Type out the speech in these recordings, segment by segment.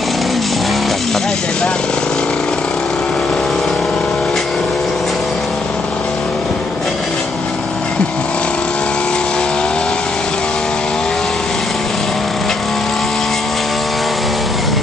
อแป๊บหนึ่งครับได้เสร็จแล้ว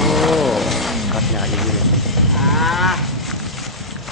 โอ้กัดยาอย่างนี้เลยอ่า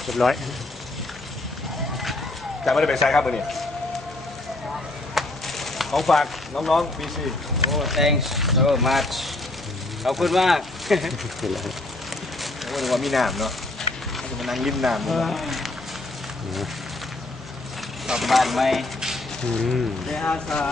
เรียบร้อยจะไม่ได้ไปใช้ครับมือนี้ของฝากน้องๆบีซีโอ้ thanks so much ขอบคุณมากเห็นแล้ว โอ้ยว่ามีน้ำเนาะเขาจะมานั่งริมน้ำเนอะกลับบ้านไหมอืมเดี๋ยวอาสา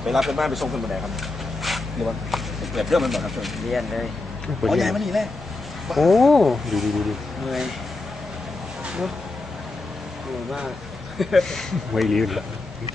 ไปรับเพื่อนบ้านไปส่งเพื่อนมาไหนครับหรือว่าเปรียบเทียบมันบ่ครับเพื่อนเรียนเลยอ๋อใหญ่มานี่แหละโอ้ดีดีดีดีเหนื่อยเนอะเหนื่อยมากไว้ลิ้นละ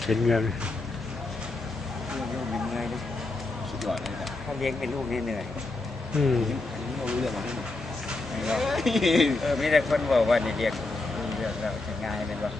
เป็นเงินเลี้ยงลูกเป็นเหนื่อยดิสุดยอดเลยนะถ้าเลี้ยงเป็นลูกนี่เหนื่อยอืมอันนี้เรารู้เรื่องมาให้หมดเออมีแต่คนบอกว่านี่เรียกเรียกเราจะง่ายเป็นว่า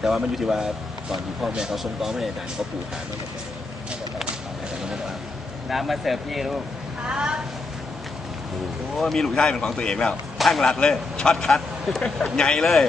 แต่ว่ามันอยู่ที่ว่าตอนที่พ่อแม่เขาส่งต่อไม่ได้การเขาปลูกฐานมาหมดเลยแต่ก็ไม่ได้น้ำมาเสิร์ฟพี่ลูกโอ้มีลูกชายเป็นของตัวเองแล้วตั้งหลักเลยช็อตคัดใหญ่เลย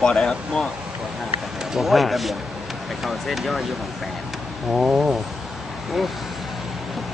ปอดอะไรครับหม้อตัวห้ากันตัวโอ้ยห้าระเบียงไป เข้าเส้นย่อยอยู่ของแปดโอ้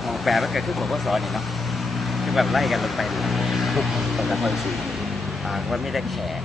ของแปดมันเกิดขึ้นผมก็สอนนี่เนาะคือแบบไล่กันลงไปเลยตอนนั้นมันสูงปากว่าไม่ได้แขก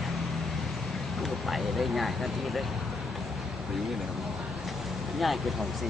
ก็ไปได้ง่ายทันทีเลยหรือยังไงครับง่ายคือของซี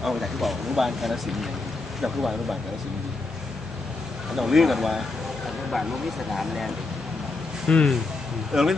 เอาแต่ที่บอกอนุบาลกาลสินธุ์เนี่ยเด็กอนุบาลอนุบาลกาลสินธุ์ดีเขาต้องลื่นกันว่าอนุบาลมันมีสนามแลนด์อืมเออไม่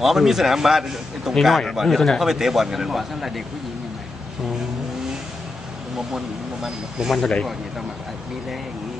อ๋อ มันมีสนามบาสตรงกลางกันบอลนี่หน่อยนี่ตัวไหนเขาไปเตะบอลกันมันั่นนเหบอมาะลสำหรับเด็กผู้หญิงยังไงอ๋อมันมันมันมันบ่มันเท่าไหร่ก่อนนี่ต้องแบบมีแรงนี่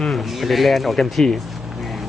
อืมไปเล่นออกเต็มที่แรง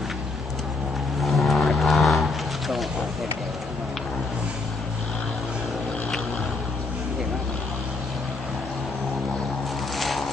ต้องออกเป็นแดดหน่อยเก่งมาก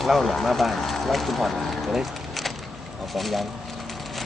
เล่าหลังมาบ้านเล่าคุณผ่อนจะได้เอาสองยัน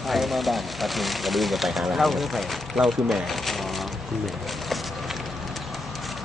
เล่ามาบ้านแป๊บนึงกระดือจะไปหาอะไรเล่าคือไปเล่าคือแม่อ๋อคุณแม่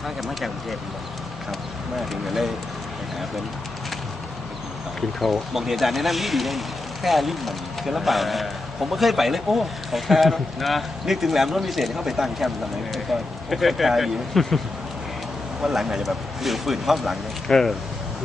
ถ้าจะมาจากกรุงเทพบอกครับแม่ถึงจะได้ไปหาเพื่อนกินเขาบอกเหตุการณ์แนะนำนี่ดีได้แค่ริมมันเกินละเปล่าผมไม่เคยไปเลยโอ้ขอแค่นะนึกถึงแหลมรุ่นพิเศษเข้าไปตั้งแคมป์สมัยก่อนคาดีวันหลังอาจจะแบบหรือฝืนครอบหลังเนี่ยเออ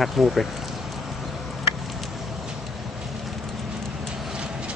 นักมูไป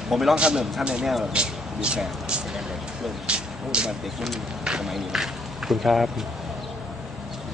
ผมไปร้องข้ามเริ่มข้ามในแนวแบบดูแฟนเริ่มโอ้ยบันเด็กมันสมัยนี้คุณครับ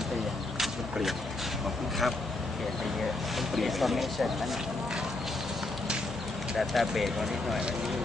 เปลี่ยนมันเปลี่ยนขอบคุณครับเปลี่ยนไปเยอะมันเปลี่ยน information มันดัตต้าเบสมันนิดหน่อยมันนี่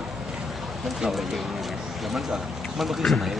มันเปลี่เอายนไปจเยริงอะอย่างเงี้ยแล้วมันก็มันก็คือสมัย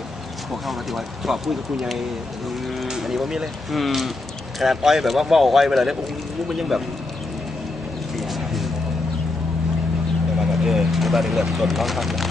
พวกเข้ามาที่ว่าชอบคุยกับคุณยายอืมอันนี้ว่ามีเลยอืมขนาดอ้อยแบบว่าเบ้าอ้อยไปเลยเนี่ยโอ้โหมันยังแบบ เปลี่ยน แต่ว่าแบบเออในบ้านเริ่มต้นร้องฟังแบบ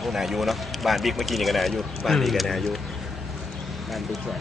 โอ้นายูเนาะ บ้านบิ๊กเมื่อกี้นี่ก็นายูบ้านนี้ก็นายูมันดีกว่า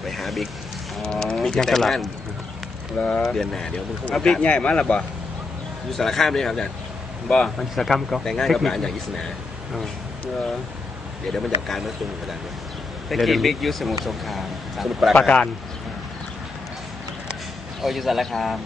ไปหาบิ๊ก อ๋อบิ๊กจะแต่งงานเหรอเดือนหน้าเดี๋ยวมึงคงเอาบิ๊กใหญ่มาละบ่อยู่สารคามด้วยครับอาจารย์บ่มันจะทำก็แต่งงานกับหลานจากอิสนาเออเออเดี๋ยวเดี๋ยวมันจัดการมันตรงอาจารย์เนี่ย ตะกี้บิ๊กอยู่สมุทรสงครามสมุทรปราการโอ้อยู่สารคาม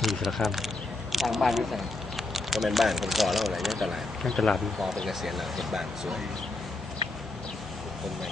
อยู่สารคามทางบ้านอยู่สารก็เป็นบ้านคนพ่อแล้วอะไรเนี่ยตลาดนั่งตลาดพ่อเป็นเกษียณแล้วเห็นบ้านสวยคนใหม่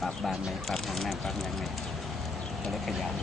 ปรับบ้านไหมปรับทางน้ำปรับยังไงก็เลยขยัน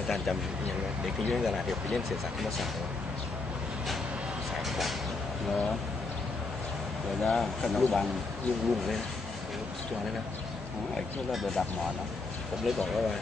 อาจารย์จำยังไงเด็กที่อยู่ในตลาดเดี๋ยวไปเรียนเศรษฐศาสตร์ธรรมศาสตร์ว่าสายแบบเหรอเดี๋ยวนะขนมบังรุ่งรุ่งเลยนะสุดยอดเลยนะไอ้ที่เราระดับหมอเนาะผมเลยบอกว่าว่า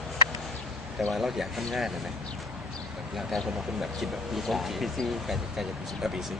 แต่ว่าเราอยากทำงานนะนะแบบร่างกายคนบางคนแบบคิดแบบมีคนจีพีซีใกล้จะใกล้จะปีสิบปีสิ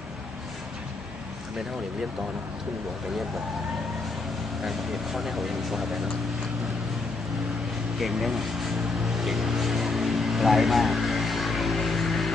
ทำไมเท่าเนี่ยเรียนต่อเนาะทุนหลวงไปเรียนแบบการประเทศข้อแน่เขายังสวาไปเนาะเก่งได้ไหมเก่ง ร้ายมาก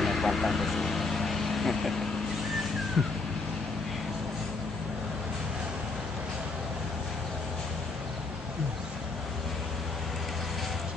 ในความตั้งใจ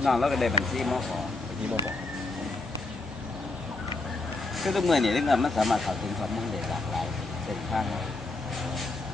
น้องแล้วก็ได้บัญชีมอขอบัญชีมอขอคือตัวเมื่อนี่ยเรื่องมันสามารถเข้าถึงความมุ่งเด็ดหลากหลายเป็นข้าง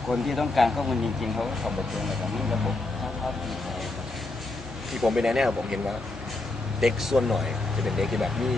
คนที่ต้องการข้อมูลจริงๆเขาก็ขอบทเรียนแต่ไม่ระบบเขาเขที่ผมไปแนแนี่ยผมเห็นว่า เด็กส่วนหน่อย จะเป็นเด็กที่แบบมี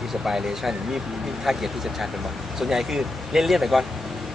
มีสปายเลชันมีมีท่าเกียรติที่ชัดๆเป็นบ้างส่วนใหญ่คือเล่นเลี่ยนไปก่อน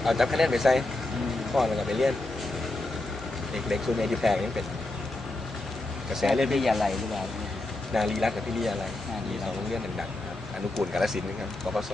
เอาจับคะแนนไปใส่ข้อแล้วก็ไปเลี่ยน เด็กๆส่วนใหญ่ที่แพงยังเป็น กระแสแต่เล่เล่นนวิทยาลัยหรือเปล่า นารีรัตน์กับพี่ลีอะไรนารีมีรัสตน์องโรงเรียนดังๆครับอนุกูลกาลสินธุ์นะครับกปศ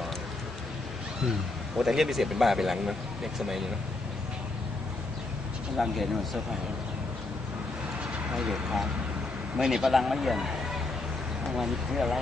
อืมโอ้แต่เรียนพิเศษเป็นบ้าเป็นหลังเนอะเด็กสมัยนี้เนาะพลังเกียรติหน่วยเสื้อผ้าให้เด็กครับเมื่อนี่พลังมาเยือนเมื่อวานนี้เพื่ออะไร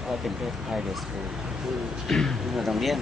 เพราะเป็นเพศไทยเดสคูลมันต้องเรียน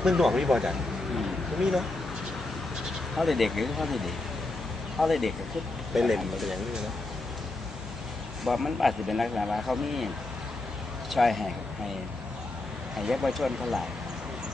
เมืองหนวกนี่บอจันอืมตรงนี้เนาะเขาเลยเด็กหรือเขาเลยเด็กเขาเลยเด็กก็คือเป็นเล่นมาเป็นอย่างนี้เนาะบอกมันอาจจะเป็นลักษณะว่าเขามีช่อยแห่งให้ให้เยาวชนเขาหลาย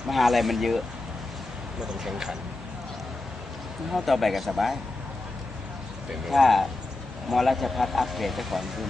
มหาลัยมันเยอะไม่ต้องแข่งขันเขาต่อไปก็สบายเป็นถ้ามอราชพัฒอัปเกรดไปก่อนขึ้น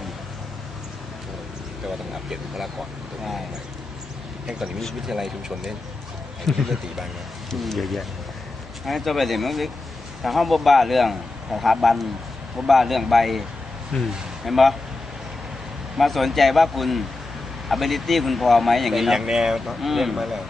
แต่ว่าต้องอัปเดตบุคลากรใช่แห่งตอนนี้มีวิทยาลัยชุมชนเล่นให้มีเลือตีบ้างนะเยอะแยะให้ตัวไปเดี๋ยวมันลึกถ้าเขาบ่บ้าเรื่องสถาบันบ่บ้าเรื่องใบอืมเห็นบ่มาสนใจว่าคุณ ability คุณพอไหมอย่างแต่นี้อเนาะย่างแนวเนาะอืมเรียนมาแล้ว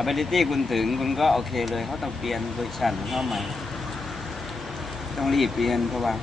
ability คุณถึงคุณก็โอเคเลยเขาต้องเปลี่ยนเวอร์ชันของเขาใหม่ ต้องรีบเปลี่ยนเพราะว่า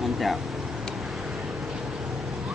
มันจะ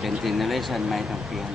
เป็นเจเนอเรชันใหม่ต้องเปลี่ยน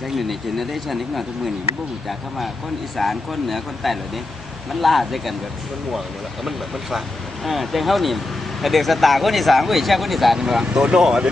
จังอยู่ในเจเนอเรชันนี้มาทุกมือนี่มันบ่หูจักเข้ามาคนอีสานคนเหนือคนใต้เหล่านี้มันล่าด้วยกันเบิดมันม่วงหมดแล้วแล้วมันแบบมันคลาดอ่าจังเข้านี่ถ้าเด็กสตาร์คนอีสานก็อีกแช่คนอีสานนี่บ่โตโน่อะดิ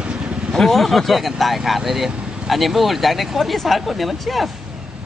โอ้เขาเชื่อกันตายขาดเลยดิอันนี้ไม่รู้จักในคนอีสานคนเนี่ยมันเชื่อ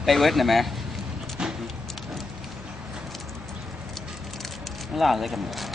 ไปเวิร์ดนะแม่มันล่าอะไรกันหมด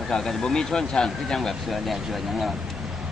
แล้วก็ก็จะบ่มีชนชั้นที่จังแบบเสือแดงเสือหยังเนาะ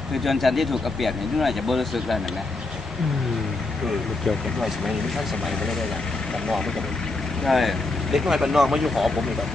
คือชนชั้นที่ถูกกระเปียดนี่ทุกหน่อยจะบ่รู้สึกแล้วนะแม่อืมเออไม่เกี่ยวเด็กับกน้อยสมัยนี้ไม่ทันสมัยไม่ได้ได้อย่างบ้านนอกไม่กับใช่เด็กน้อยบ้านนอกมาอยู่หอผมนี่แบบ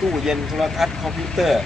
ตู้เย็นโทรทัศน์คอมพิวเตอร์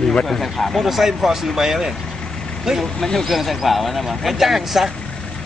มีวัดเครื่องใส่ขามอเตอร์ไซค์พอซื้อไหมอะเนี่ยเฮ้ยมันอยู่เครื่องใส่ขาวะนะมั้งมันจ้างซัก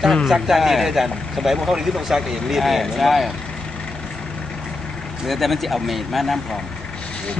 จ้างซักจ้างนี่ได้อาจารย์สมัยพวกเขานี่ที่ต้องซักเองรีดใช่เองใช่เหลือแต่มันจะเอาเมดมาน้ำพร้อมโอ้โห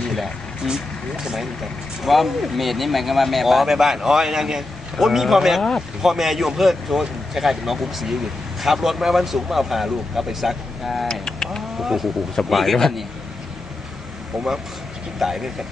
นี่แหละอืมสมัยนี้จังว่าเมดนี่หมายความว่าแม่อ๋อบ้านแม่บ้านอ๋อไอ้นั่นไงโอ้ยมีพ่อแม่พ่อแม่อยู่อำเภอโชว์คล้ายๆกับน้องกุ้งสีอยู่ขับรถมาวันสูงมาเอาพาลูกกลับไปซักใช่โอ้โหสบายนี่ด้วคืยอกันนี่ผมว่าคิดตายด้วยกัน